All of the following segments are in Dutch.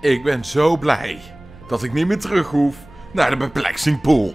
Ik ben zo blij dat ik niet meer terug hoef naar de Perplexing Pool.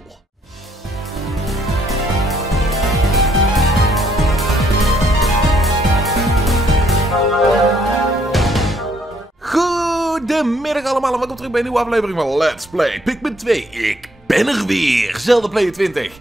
Goedemiddag allemaal en welkom terug bij een nieuwe aflevering van Let's Play Pikmin 2. Ik ben er weer, Zelda Player 20.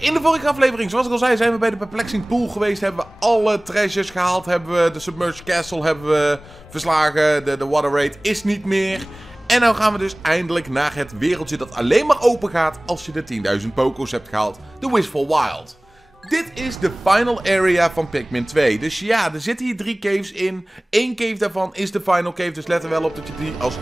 In de vorige aflevering, zoals ik al zei, zijn we bij de Perplexing Pool geweest. Hebben we alle treasures gehaald. Hebben we de Submerged Castle hebben we verslagen. De, de Water Raid is niet meer. En nou gaan we dus eindelijk naar het wereldje dat alleen maar open gaat als je de 10.000 Poco's hebt gehaald. De Wistful Wild. Dit is de final area van Pikmin 2. Dus ja, er zitten hier drie caves in. Eén cave daarvan is de final cave. Dus let er wel op dat je die als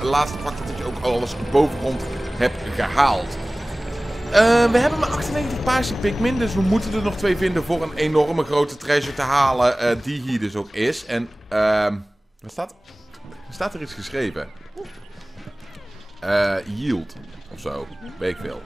laatste pakt. Dat je ook alles bovengrond hebt gehaald. Uh, we hebben maar 98 paarse Pikmin. Dus we moeten er nog twee vinden voor een enorme grote treasure te halen. Uh, die hier dus ook is. En, ehm... Wat staat... Staat er iets geschreven? Uh, yield. Of zo. Weet ik veel.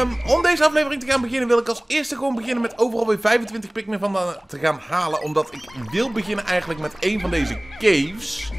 Um, om deze aflevering te gaan beginnen wil ik als eerste gewoon beginnen met overal weer 25 Pikmin van te gaan halen. Omdat ik wil beginnen eigenlijk met een van deze caves.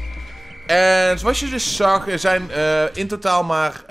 En zoals je dus zag, er zijn in totaal maar...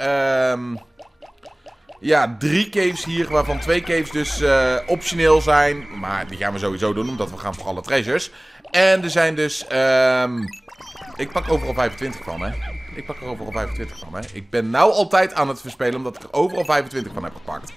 Um, ja, drie caves hier, waarvan twee caves dus uh, optioneel zijn. Maar die gaan we sowieso doen, omdat we gaan voor alle treasures. En er zijn dus... Um, ik pak overal 25 van, hè. Ik pak er overal 25 van, hè. Ik ben nou altijd aan het verspelen, omdat ik er overal 25 van heb gepakt.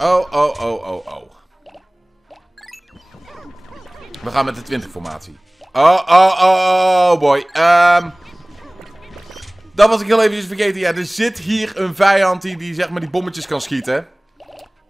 Oh, oh, oh, oh, oh. We gaan met de 20 formatie. Oh, oh, oh, oh, boy. Um, dat was ik heel eventjes vergeten. Ja, er zit hier een vijand die, die zeg maar die bommetjes kan schieten.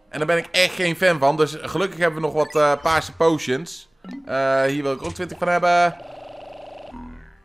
En daar ben ik echt geen fan van. Dus gelukkig hebben we nog wat uh, paarse potions. Uh, hier wil ik ook 20 van hebben.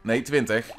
Nee, 20.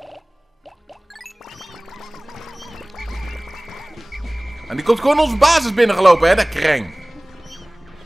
En die komt gewoon onze basis binnengelopen, hè, dat kreng.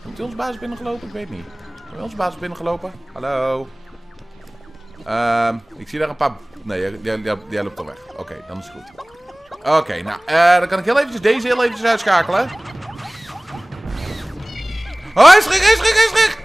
Komt hij onze basis binnengelopen? Ik weet niet. Komt onze basis binnengelopen? Hallo? Um, ik zie daar een paar... Nee, die loopt al weg. Oké, okay, dan is het goed. Oké, nou, uh, dan kan ik heel eventjes deze heel eventjes uitschakelen. Oh, hij is schrik, hij is schrik, hij!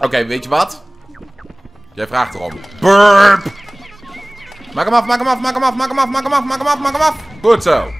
Oké, weet je wat? Jij vraagt erom. Burp! Maak hem af, maak hem af, maak hem af, maak hem af, maak hem af, maak hem af, maak hem af. Goed zo.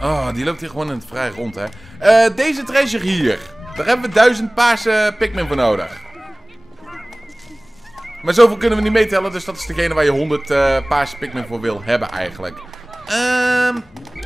Oh, die loopt hier gewoon in het vrij rond, hè. Uh, deze treasure hier. Daar hebben we duizend paarse Pikmin voor nodig. Maar zoveel kunnen we niet meetellen, dus dat is degene waar je 100 uh, paarse Pikmin voor wil hebben eigenlijk. Ehm,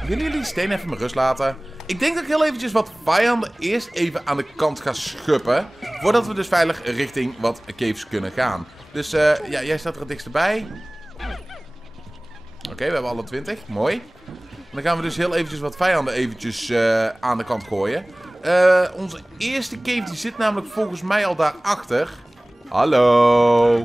willen jullie steen even met rust laten? Ik denk dat ik heel eventjes wat vijanden eerst even aan de kant ga schuppen. Voordat we dus veilig richting wat caves kunnen gaan. Dus uh, ja, jij staat er het dichtst bij. Oké, we hebben alle 20. Mooi. Dan gaan we dus heel eventjes wat vijanden eventjes uh, aan de kant gooien. Uh, onze eerste cave die zit namelijk volgens mij al daarachter. Hallo.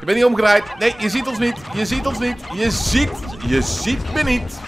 Je bent niet omgedraaid. Nee, je ziet ons niet. Je ziet ons niet. Je ziet, je ziet me niet.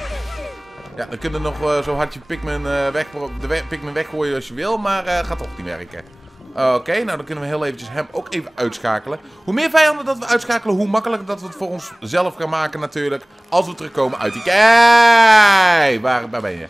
Ja, dan kunnen we nog uh, zo hard je Pikmin, weg, de Pikmin weggooien als je wil. Maar gaat toch niet werken. Oké, nou dan kunnen we heel eventjes hem ook even uitschakelen. Hoe meer vijanden dat we uitschakelen, hoe makkelijker dat we het voor onszelf gaan maken natuurlijk. Als we terugkomen uit die... Kei! Waar, waar ben je?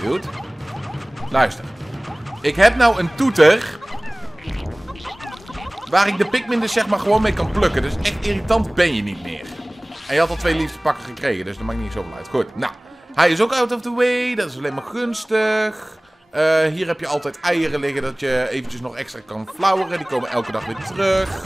Dude. Luister. Ik heb nou een toeter. Waar ik de Pikmin dus zeg maar gewoon mee kan plukken. Dus echt irritant ben je niet meer. En je had al twee liefste pakken gekregen. Dus dat maakt niet zoveel uit. Goed. Nou. Hij is ook out of the way. Dat is alleen maar gunstig. Uh, hier heb je altijd eieren liggen. Dat je eventjes nog extra kan flauweren. Die komen elke dag weer terug.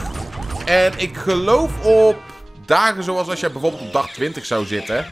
En ik geloof op dagen zoals als je bijvoorbeeld op dag 20 zou zitten.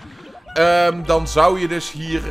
Um, dan zou je dus hier...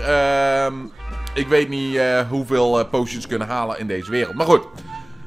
Um, ik weet niet uh, hoeveel uh, potions kunnen halen in deze wereld. Maar goed.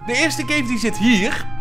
De eerste cave die zit hier.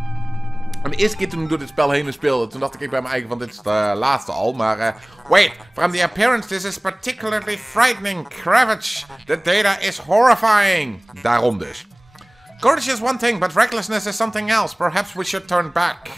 En de eerste keer toen ik door dit spel heen speelde, toen dacht ik bij mijn eigen van dit is de uh, laatste al. Maar, uh, wait, from the appearance this is particularly frightening. Cravage, the data is horrifying. Daarom dus. Courage is one thing, but recklessness is something else. Perhaps we should turn back.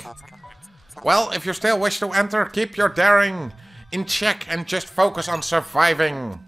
Well, if you still wish to enter, keep your daring in check and just focus on surviving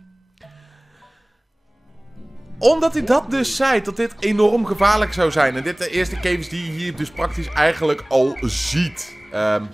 omdat hij dat dus zei, dat dit enorm gevaarlijk zou zijn. En dit de eerste caves die je hier dus praktisch eigenlijk al ziet. Um,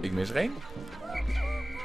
ik mis er één.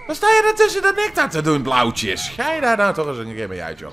Wat sta je tussen de nectar te doen, blauwtjes? Ga je daar nou toch eens een keer mee uit, joh.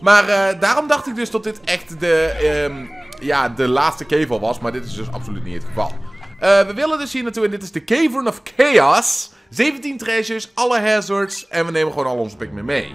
Maar uh, daarom dacht ik dus dat dit echt de um, ja, de laatste cave al was. Maar dit is dus absoluut niet het geval. Uh, we willen dus hier naartoe en dit is de Cavern of Chaos. 17 treasures, alle hazards en we nemen gewoon al onze Pikmin mee.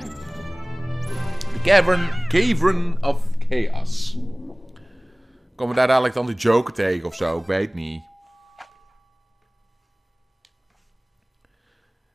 Cavern, Cavern of Chaos. Komen we daar dadelijk dan de Joker tegen of zo? Ik weet niet.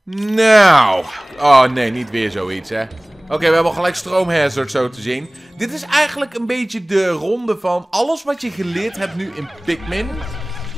Nou. Oh nee, niet weer zoiets hè. Oké, we hebben gelijk stroomhazard zo te zien. Dit is eigenlijk een beetje de ronde van alles wat je geleerd hebt nu in Pikmin.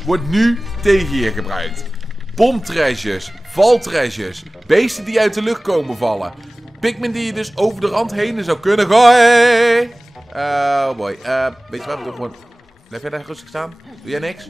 Wordt nu tegen je gebruikt. Bomtreasures, valtreasures, beesten die uit de lucht komen vallen. Pikmin die je dus over de rand heen zou kunnen gooien. Oh boy. Uh, weet je wat, we doen gewoon... Blijf jij daar rustig staan? Doe jij niks?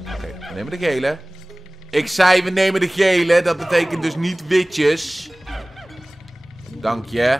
Oké, we nemen de gele. Ik zei we nemen de gele. Dat betekent dus niet witjes. Dank je.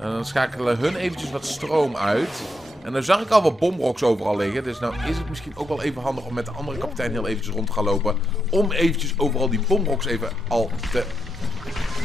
En dan schakelen hun eventjes wat stroom uit. En dan zag ik al wat bomroks overal liggen. Dus nou is het misschien ook wel even handig om met de andere kapitein heel eventjes rond te gaan lopen. Om eventjes overal die bomroks even al te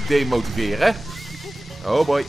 demotiveren. Oh boy.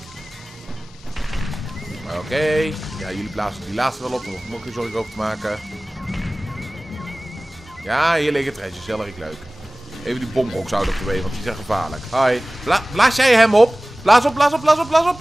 Oké. Ja, jullie blazen die laatste wel op. Er nog een zorg over te maken. Ja, hier liggen treasures. Heel erg leuk. Even die bomroks houden op de weg, want die zijn gevaarlijk. Hi. blaas jij hem op? Blaas op, blaas op, blaas op, blaas op.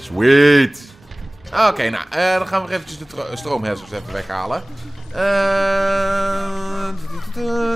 Sweet. Oké, nou, uh, dan gaan we eventjes de stroomhazards even weghalen. Uh,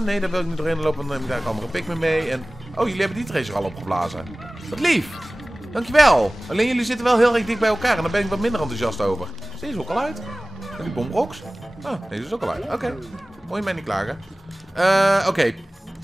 nee, daar wil ik niet doorheen lopen, dan neem ik daar een andere Pikmin mee. En, oh, jullie hebben die tracer al opgeblazen. Wat lief. Dankjewel. Alleen jullie zitten wel heel erg dicht bij elkaar en daar ben ik wat minder enthousiast over. Is deze ook al uit? En die bomroks? Oh, deze is ook al uit. Oké. Je mij niet klagen. Uh, Oké.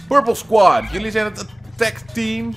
Purple Squad. Jullie zijn het attack team.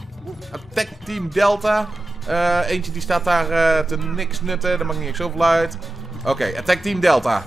Attack team Delta. Uh, eentje die staat daar uh, te niks nutten. Daar maakt niet zoveel uit. Oké, attack team Delta.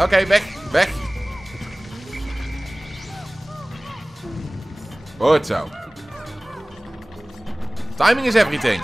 Oké, weg. Weg. Goed zo. Timing is everything.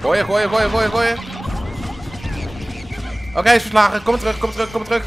Gooien, gooien, gooien, gooien, gooien. Oké, is verslagen. Kom terug, kom terug, kom terug.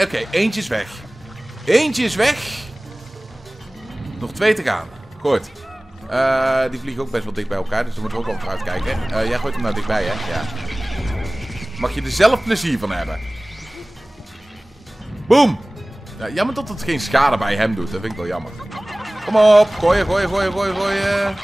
Oké, eentje is weg. Eentje is weg. Nog twee te gaan. Goed. Uh, die vliegen ook best wel dik bij elkaar, dus daar moeten ook wel vooruit kijken. Uh, jij gooit hem nou dichtbij, hè? Ja. Mag je er zelf plezier van hebben. Boom! Ja, jammer dat het geen schade bij hem doet. Dat vind ik wel jammer. Kom op. Gooien, gooien, gooien, gooien, gooien.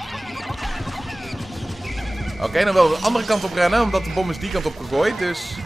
Oké, dan wel de andere kant op rennen, omdat de bom is die kant op gegooid, dus...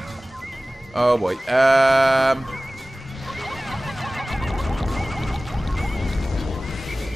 Oh boy. Ehm...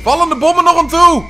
Vallen de bommen nog aan toe?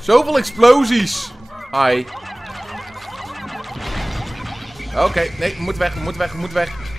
Zoveel explosies. Hi. Oké, nee, we moeten weg, we moeten weg, we moeten weg.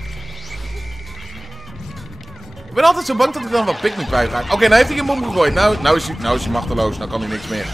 Ik ben altijd zo bang dat ik dan wat Pikmin kwijtraak. Oké, nou heeft hij een bom gegooid. Nou, nou, is hij, nou is hij machteloos, nou kan hij niks meer.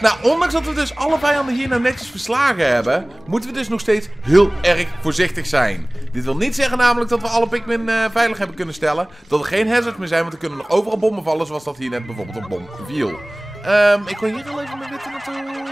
Nou, ondanks dat we dus alle vijanden hier nou netjes verslagen hebben, moeten we dus nog steeds heel erg voorzichtig zijn. Dit wil niet zeggen namelijk dat we alle Pikmin uh, veilig hebben kunnen stellen. Dat er geen hazards meer zijn, want er kunnen nog overal bommen vallen, zoals dat hier net bijvoorbeeld een bom viel. Um, ik wil hier wel even mijn witte naartoe.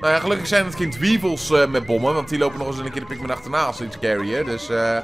Nou ja, gelukkig zijn het geen Dweevils uh, met bommen, want die lopen nog eens een keer de Pikmin achterna als iets carryen. Dus uh,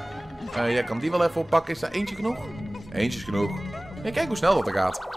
uh, jij kan die wel even oppakken. Is daar eentje genoeg? Eentje is genoeg. Kijk hoe snel dat er gaat.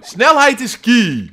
Snelheid is key.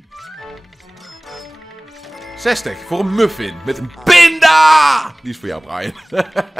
60 voor een muffin met een pinda! Die is voor jou, Brian.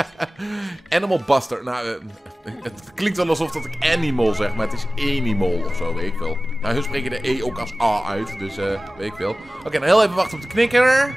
Animal Buster. Nou, uh, het klinkt wel alsof dat ik animal zeg, maar het is animal of zo, weet ik veel. Nou, hun spreken de E ook als A uit, dus uh, weet ik veel. Oké, okay, nou heel even wachten op de knikker.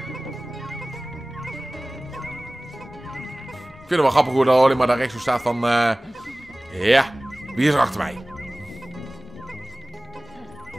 Ik vind het wel grappig hoe er alleen maar daar rechts zo staat van... Uh, ja, wie is er achter mij?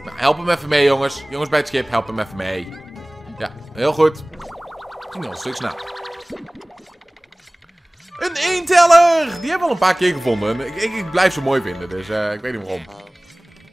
Nou, help hem even mee, jongens. Jongens bij het schip, help hem even mee. Ja, heel goed. Ging al een stuk snel. Een eenteller! Die hebben we al een paar keer gevonden. Ik, ik, ik blijf ze mooi vinden, dus uh, ik weet niet waarom.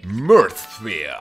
Mirthsphere.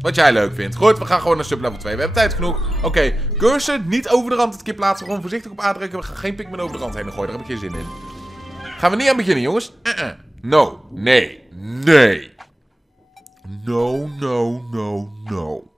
Wat jij leuk vindt. Goed, we gaan gewoon naar sublevel 2. We hebben tijd genoeg. Oké, okay. cursor niet over de rand het keer plaatsen. Gewoon voorzichtig op aandrukken. We gaan geen Pikmin over de rand heen gooien. Daar heb ik geen zin in. Gaan we niet aan beginnen, jongens? Uh -uh. No. Nee. Nee. No, no, no, no.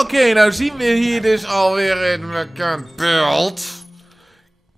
Oké, nou zien we hier dus alweer in mijn beeld.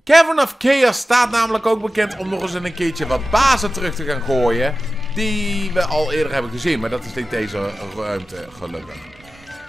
Cavern of Chaos staat namelijk ook bekend om nog eens een keertje wat bazen terug te gaan gooien. Die we al eerder hebben gezien, maar dat is niet deze ruimte, gelukkig.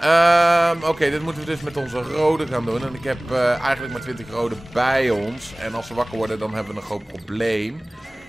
Um, Oké, dit moeten we dus met onze rode gaan doen. En ik heb uh, eigenlijk maar 20 rode bij ons. En als ze wakker worden, dan hebben we een groot probleem.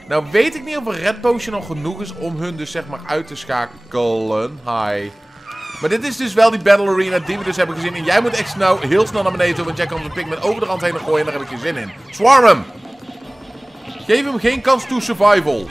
Nou weet ik niet of een red potion al genoeg is om hun dus zeg maar uit te schakelen. Hi. Maar dit is dus wel die battle arena die we dus hebben gezien. En jij moet echt nou heel snel naar beneden toe, want jij kan de pigment over de rand heen gooien en daar heb ik geen zin in. Swarm hem! Geef hem geen kans toe survival.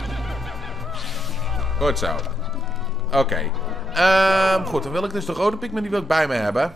Goed zo. Oké. Um, goed, dan wil ik dus de rode pigment die wil ik bij me hebben.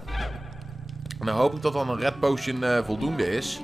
En dan hoop ik dat dan een red potion uh, voldoende is.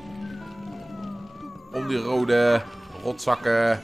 Om die rode rotzakken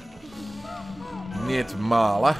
neer te malen.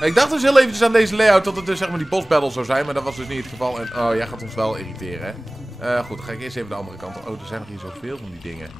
Ik dacht dus heel eventjes aan deze layout dat het dus zeg maar die boss battle zou zijn. Maar dat was dus niet het geval. En oh, jij gaat ons wel irriteren. Uh, goed, dan ga ik eerst even de andere kant. Oh, er zijn nog hier zoveel van die dingen.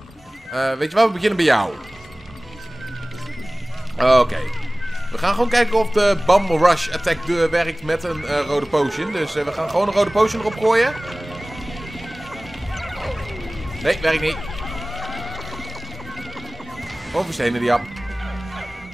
Uh, weet je wat, we beginnen bij jou. Oké. We gaan gewoon kijken of de Bam Rush Attack werkt met een uh, rode potion. Dus we gaan gewoon een rode potion erop gooien. Nee, werkt niet. Gewoon verstenen die ap.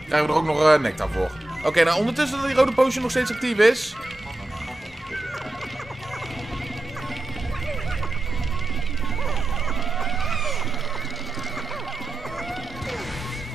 Krijgen we er ook nog nectar voor. Oké, nou ondertussen dat die rode potion nog steeds actief is.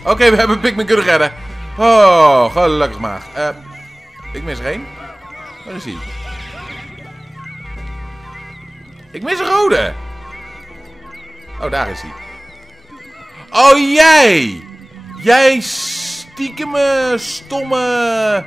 Oké, we hebben Pikmin kunnen redden. Oh, gelukkig maar. Uh, ik mis er één. Waar is hij? Ik mis een rode. Oh, daar is hij. Oh, jij! Jij stiekeme, stomme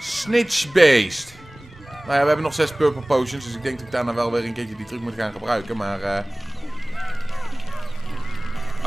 snitchbeest. Nou ja, we hebben nog zes purple potions, dus ik denk dat ik daarna wel weer een keertje die truc moet gaan gebruiken, maar... Uh...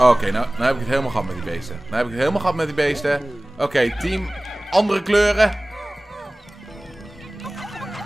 Oké, nou, nou heb ik het helemaal gehad met die beesten. Nou heb ik het helemaal gehad met die beesten. Oké, team. Andere kleuren.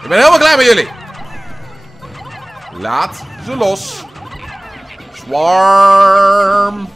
Ik ben helemaal klaar met jullie. Laat ze los. Swarm.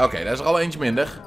Oké, daar is er al eentje minder.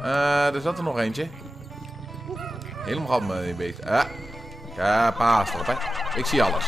Uh, er zat er nog eentje. Helemaal die beest. Ah. Ja, paas erop, hè. Ik zie alles.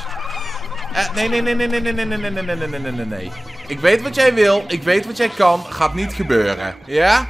Uh, nee, nee, nee, nee, nee, nee, nee, nee, nee, nee, nee, nee, nee. Ik weet wat jij wil. Ik weet wat jij kan. Gaat niet gebeuren. Ja?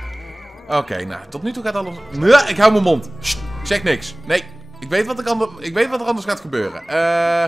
Oké, nou, tot nu toe gaat alles... Ja, ik hou mijn mond. Sst, zeg niks. Nee, ik weet, wat er ik weet wat er anders gaat gebeuren. Eh...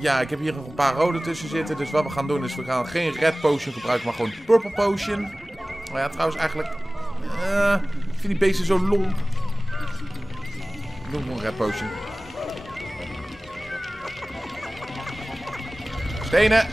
Ja, ik heb hier nog een paar rode tussen zitten. Dus wat we gaan doen is we gaan geen red potion gebruiken, maar gewoon purple potion. Maar ja, trouwens eigenlijk... Uh, ik vind die beesten zo lomp. Doe gewoon red potion. Stenen.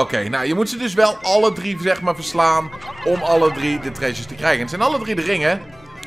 Oké, nou je moet ze dus wel alle drie zeg maar verslaan om alle drie de treasures te krijgen. Het zijn alle drie de ringen.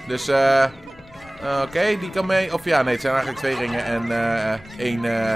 Dus eh... Oké, die kan mee. Of ja, nee, het zijn eigenlijk twee ringen en uh, één uh,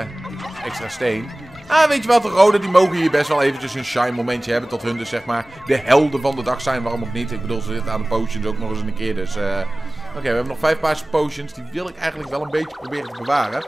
extra steen. Ah, weet je wat, de rode die mogen hier best wel eventjes een shine momentje hebben. Tot hun dus zeg maar de helden van de dag zijn. Waarom ook niet? Ik bedoel, ze zitten aan de potions ook nog eens een keer. Dus oké, we hebben nog vijf paarse potions. Die wil ik eigenlijk wel een beetje proberen te bewaren.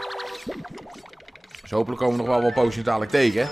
Dus hopelijk komen we nog wel wat potions dadelijk tegen.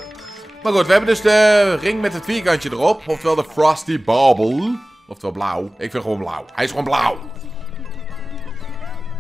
Maar goed, we hebben dus de ring met het vierkantje erop. Oftewel de Frosty Bauble. Oftewel blauw. Ik vind gewoon blauw. Hij is gewoon blauw.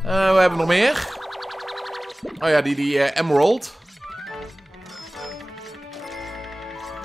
Uh, we hebben nog meer. Oh ja, die, die uh, Emerald.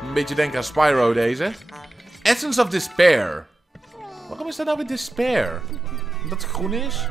Een beetje denken aan Spyro deze. Essence of Despair. Waarom is dat nou weer Despair? Omdat het groen is?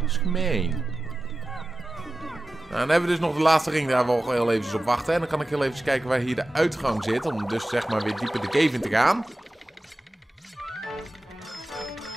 Dat is gemeen. Nou, dan hebben we dus nog de laatste ring. Daar we heel even op wachten. En dan kan ik heel even kijken waar hier de uitgang zit. Om dus zeg maar weer dieper de cave in te gaan.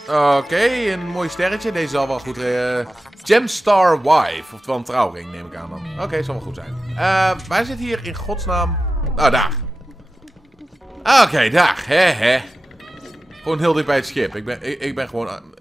Oké, een mooi sterretje. Deze zal wel goed... Uh, Gemstar Wife. Oftewel een trouwring, neem ik aan dan. Oké, zal wel goed zijn. Uh, waar zit hier in godsnaam... Oh, daar. Oké, daar. He, he. Gewoon heel dicht bij het schip. Ik ben, ik, ik ben gewoon...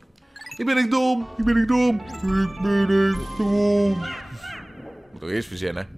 ik ben echt dom. Ik ben echt dom. Ik ben echt dom. Moet toch eerst verzinnen.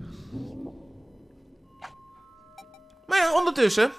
Maar ja, ondertussen...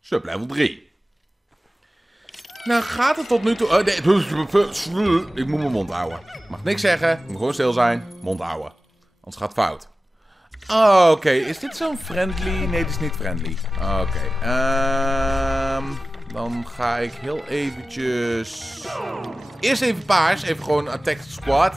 Sublevel 3. Nou gaat het tot nu toe... Oh. Ik moet mijn mond houden. Mag niks zeggen. Ik moet gewoon stil zijn. Mond houden. Anders gaat het fout. Oké, is dit zo'n friendly? Nee, dit is niet friendly. Oké. Um, dan ga ik heel eventjes... Eerst even paars. Even gewoon attack squad.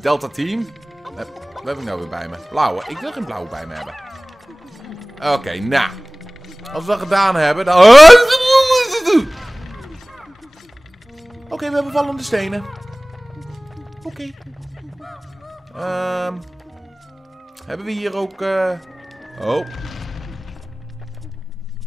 Delta team. Eh, Wat heb ik nou weer bij me? Blauwe. Ik wil geen blauwe bij me hebben. Oké, nou. Als we dat gedaan hebben, dan... we hebben vallende stenen. Oké. Ehm, hebben we hier ook... eh, Oh.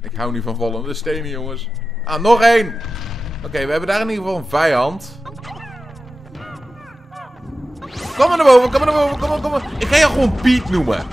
Ik hou niet van vallende stenen, jongens. Ah, nog één. Oké, we hebben daar in ieder geval een vijand. Kom maar naar boven, kom maar naar boven, kom maar, kom maar. Ik ga je gewoon Piet noemen.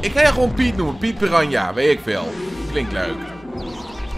Ik ga je gewoon Piet noemen. Piet Piranha, weet ik veel. Klinkt leuk.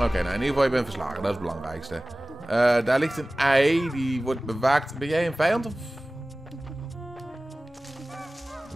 Oké, nou in ieder geval, je bent verslagen. Dat is het belangrijkste. Eh, daar ligt een ei, die wordt bewaakt. Ben jij een vijand of...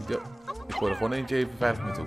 Ja, ik gooi er gewoon eentje even veilig naartoe.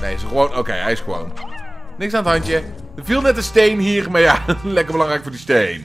Nee, is gewoon... Oké, hij is gewoon. Niks aan het handje. Er viel net een steen hier, maar ja, lekker belangrijk voor die steen.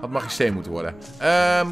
Wat mag je steen moeten worden? Ehm,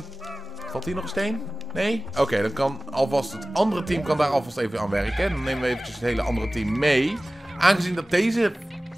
valt hier nog een steen? Nee? Oké, dan kan alvast het andere team kan daar alvast even aan werken. Dan nemen we eventjes het hele andere team mee. Aangezien dat deze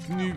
nu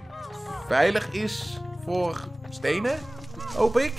veilig is voor stenen, hoop ik.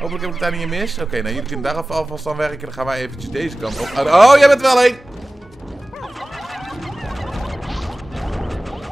Hopelijk heb ik het daar niet in mis. Oké, nou jullie kunnen daar alvast aan werken. Dan gaan wij eventjes deze kant op. Oh, jij bent wel een!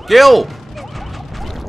Kill!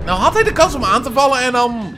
Nou had hij de kans om aan te vallen en dan...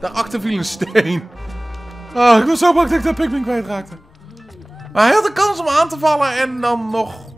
Daarachter viel een steen. Ah, ik was zo bang dat ik dat Pikmin kwijtraakte. Maar hij had de kans om aan te vallen en dan nog...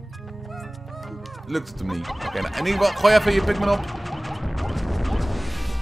Lukt het hem niet. Oké, nou, ieder geval, gooi even je Pikmin op.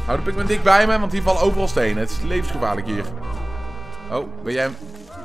Hou de Pikmin dik bij me, want hier vallen overal stenen. Het is levensgevaarlijk hier. Oh, ben jij...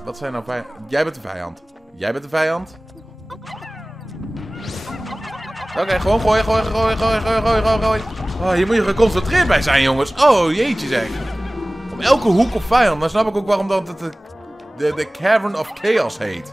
Wat zijn nou vijanden? Jij bent de vijand. Jij bent de vijand. Oké, gewoon gooien, gooien, gooien, gooien, gooien, gooien, gooien, gooien. Oh, hier moet je geconcentreerd bij zijn, jongens. Oh, jeetje zeg. Op elke hoek of vijand. Dan snap ik ook waarom dat het de, de Cavern of Chaos heet.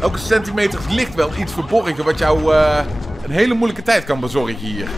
Elke centimeter ligt wel iets verborgen wat jou eh, een hele moeilijke tijd kan bezorgen hier.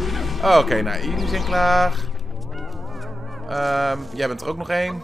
Oké, nou, jullie zijn klaar. Ehm, jij bent er ook nog één.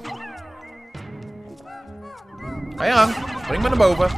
Ga je aan. Spring maar naar boven.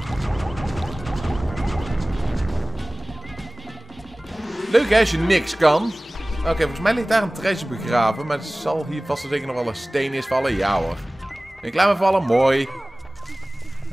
Leuk hè, als je niks kan. Oké, volgens mij ligt daar een treasure begraven. Maar het zal hier vast en zeker nog wel een steen is vallen. Ja hoor. Ben je klaar met vallen? Mooi.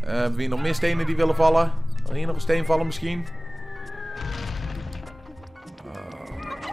Uh, hebben we hier nog meer stenen die willen vallen? Wil hier nog een steen vallen misschien?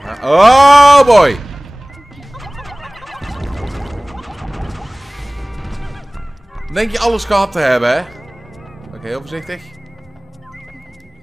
Uh, oh boy! Denk je alles gehad te hebben, hè? Oké, heel voorzichtig.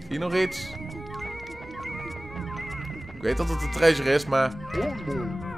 Hier nog iets. Ik weet dat het een treasure is, maar...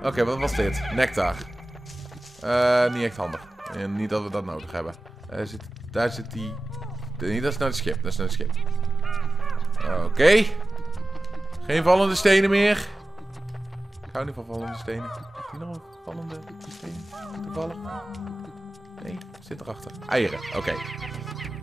Oké, wat was dit? Nectar. Uh, niet echt handig. En niet dat we dat nodig hebben. Uh, zit, daar zit die... Nee, dat is naar het schip. Dat is naar het schip. Oké. Geen vallende stenen meer. Ik hou niet van vallende stenen. Hier nog een vallende steen? Toevallig? Nee, zit erachter. Eieren, oké.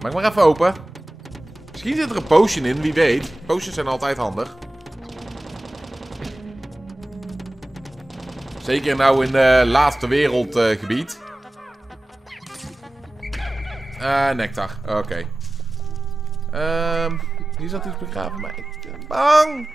Maak maar even open. Misschien zit er een potion in, wie weet. Potions zijn altijd handig. Zeker nou in uh, laatste wereldgebied. Uh, nectar, oké. Ehm, hier zat iets begraven, maar ik ben bang.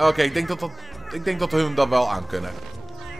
Oké, ik denk dat dat... Ik denk dat hun dat wel aan kunnen.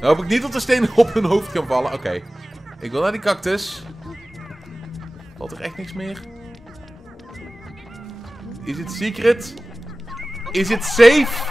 Dan hoop ik niet dat de stenen op hun hoofd kan vallen. Oké. Ik wil naar die cactus. Valt er echt niks meer? Is het secret? Is het safe?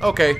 Oké.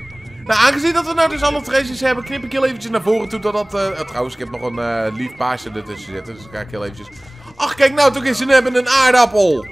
Nou, aangezien dat we nou dus alle treasures hebben, knip ik heel eventjes naar voren toe. Totdat, uh, trouwens, ik heb nog een uh, lief paasje ertussen zitten. Dus ga ik heel eventjes... Ach, kijk nou, toch eens, ze hebben een aardappel.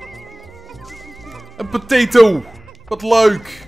Een potato. Wat leuk.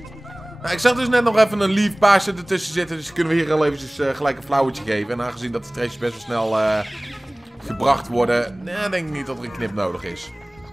Nou, ik zag dus net nog even een lief paasje ertussen zitten. Dus kunnen we hier al eventjes uh, gelijk een flauwtje geven. En aangezien dat de treasures best wel snel gebracht worden, nou, denk ik niet dat er een knip nodig is.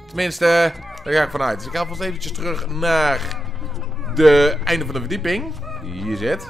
Tenminste, daar ga ik vanuit. Dus ik ga vast eventjes terug naar de einde van de verdieping. Hier zit.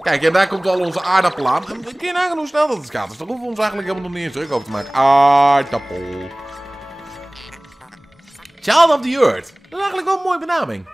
Kijk, en daar komt al onze aardappel aan. En kun je hoe snel dat het gaat. Dus daar hoeven we ons eigenlijk helemaal nog niet eens druk over te maken. Aardappel. Child of the Earth. Dat is eigenlijk wel een mooie benaming.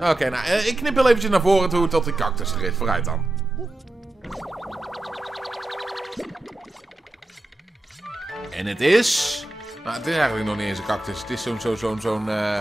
Oké, nou, ik knip heel eventjes naar voren toe tot die cactus er is. Vooruit dan. En het is... Nou, het is eigenlijk nog niet eens een cactus. Het is zo'n, zo'n, zo'n, zo'n, eh,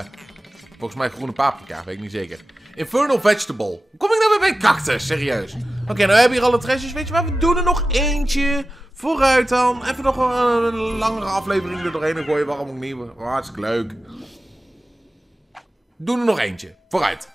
volgens mij groene paprika, weet ik niet zeker. Infernal Vegetable. Kom cactus? Serieus. Oké, nou hebben we hier alle treasures. Weet je wat? We doen er nog eentje. Vooruit dan. Even nog een, een langere aflevering er doorheen gooien. Waarom ook niet? Hartstikke leuk. Doen er nog eentje. Vooruit.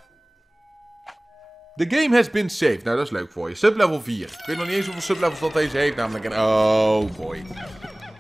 The game has been saved. Nou, dat is leuk voor je. Sublevel 4. Ik weet nog niet eens hoeveel sublevels dat deze heeft. Namelijk een... Oh, boy.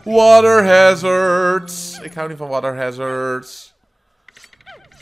Water hazards. Ik hou niet van water hazards.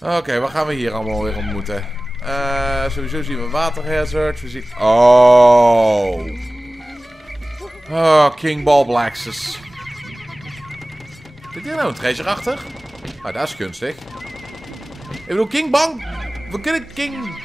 Oké, wat gaan we hier allemaal weer ontmoeten? Uh, sowieso zien we water hazards. We zien... Oh. Oh, King Ball Blaxes. Zit hier nou een treasure achter? Ah, dat is gunstig. Ik bedoel, King Bang... We kunnen King...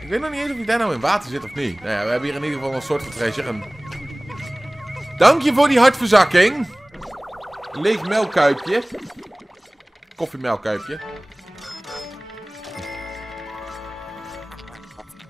Ik weet nog niet eens of hij daar nou in water zit of niet. Nou ja, we hebben hier in ieder geval een soort van treasure. Een... Dank je voor die hartverzakking. Leeg melkkuipje. Koffiemelkkuipje.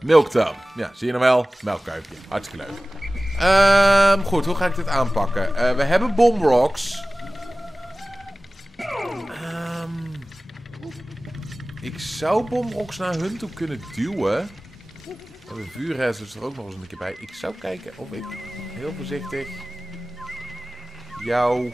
Milktub. Ja, zie je nou wel? Melkkuipje. Hartstikke leuk. Um, goed, hoe ga ik dit aanpakken? Uh, we hebben bombrocks. Um, ik zou bombrocks naar hun toe kunnen duwen. De vuurrest is er ook nog eens een keer bij. Ik zou kijken of ik heel voorzichtig jou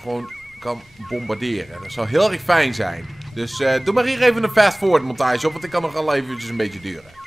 gewoon kan bombarderen. Dat zou heel erg fijn zijn. Dus uh, doe maar hier even een fast forward montage op, want ik kan nog al eventjes een beetje duren.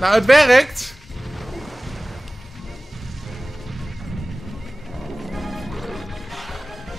Nou, het werkt.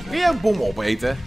Kun jij een bom opeten?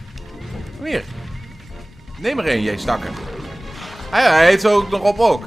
Neem er een, jij stakker. Hij eet zo ook nog op ook.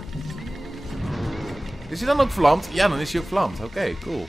Is hij dan ook vlamd? Ja, dan is hij ook vlamd. Oké, cool.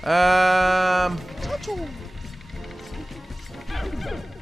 Ehm...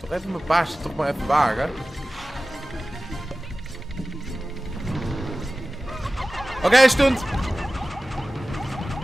Toch even mijn paasje toch maar even wagen. Oké, okay, stunt.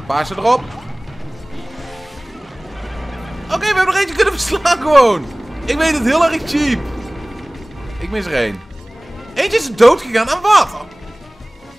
Paarse erop. Oké, we hebben nog eentje kunnen verslaan gewoon. Ik weet het heel erg cheap. Ik mis er één. Eentje is dood gegaan. Aan wat?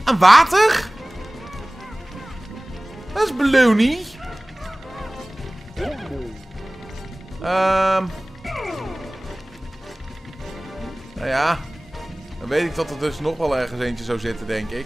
Aan water? Dat is belonie. Ehm. Nou ja. Dan weet ik dat er dus nog wel ergens eentje zou zitten, denk ik.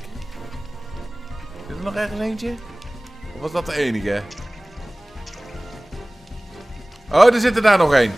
Zit er nog ergens eentje? Of was dat de enige? Oh, er zit er daar nog één.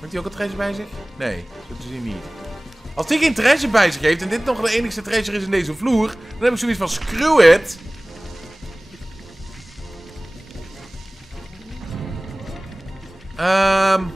Heeft hij ook een treasure bij zich? Nee, zo te zien niet. Als hij geen treasure bij zich heeft en dit nog de enige treasure is in deze vloer, dan heb ik zoiets van screw it. Um,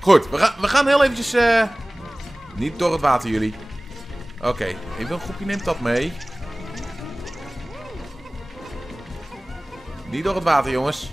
goed, we, gaan we gaan heel eventjes... Uh, niet door het water, jullie. Oké, even een groepje neemt dat mee. Niet door het water, jongens.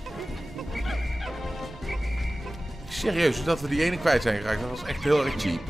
Serieus, dat we die ene kwijt zijn geraakt, dat was echt heel erg cheap.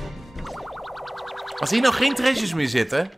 Als hier nou geen treasures meer zitten...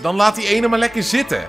Dan laat die ene maar lekker zitten.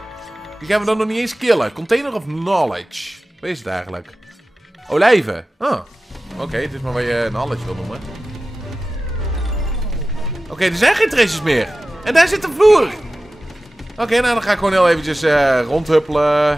Die gaan we dan nog niet eens killen. Container of knowledge. Wat is het eigenlijk? Olijven. Oh. Oké, dit is maar wat je knowledge wil noemen. Oké, er zijn geen treasures meer. En daar zit de vloer. Oké, nou dan ga ik gewoon heel eventjes uh, rondhuppelen.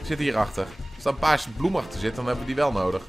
Ik zit hierachter. Als er een paarse bloem achter zit, dan hebben we die wel nodig.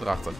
Erachter.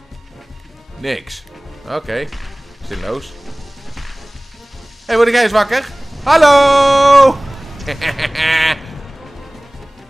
Niks. Oké. Zinloos. Hé, hey, word ik eens wakker? Hallo!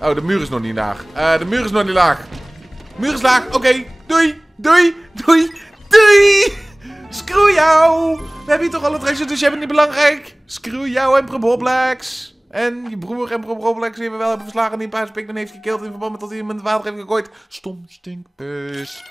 oh, de muur is nog niet laag. Uh, de muur is nog niet laag. De muur is laag. Oké. Doei. Doei. Doei. Doei. Screw jou. We hebben hier toch alle treasures, dus jij bent niet belangrijk. Screw jou en Proboblex. En je broer en Roblex die we wel hebben verslagen die een paar heeft gekild in verband met dat hij hem in het water heeft gegooid. Stom stinkbus.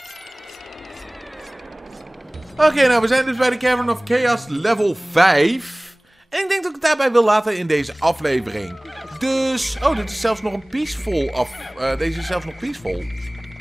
Oké, nou we zijn dus bij de Cavern of Chaos level 5. En ik denk dat ik het daarbij wil laten in deze aflevering. Dus, oh dit is zelfs nog een peaceful af. Uh, deze is zelfs nog peaceful.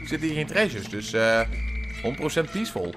Er zitten hier geen treasures, dus uh, eh, 100% peaceful.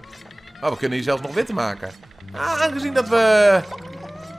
Oh, we kunnen hier zelfs nog witte maken. Ah, aangezien dat we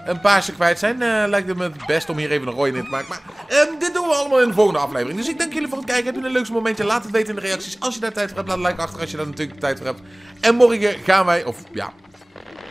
een paarse kwijt zijn, eh, lijkt het me het best om hier even een rode in te maken. Maar ehm, dit we allemaal in de volgende aflevering. Dus ik dank jullie voor het kijken. Heb je een leukste momentje? Laat het weten in de reacties. Als je daar tijd voor hebt, laat een like achter als je daar natuurlijk tijd voor hebt. En morgen gaan wij, of ja,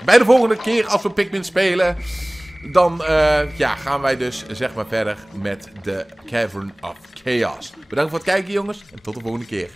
bij de volgende keer als we Pikmin spelen... Dan uh, ja, gaan wij dus zeg maar verder met de Cavern of Chaos. Bedankt voor het kijken jongens en tot de volgende keer.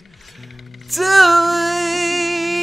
Doei!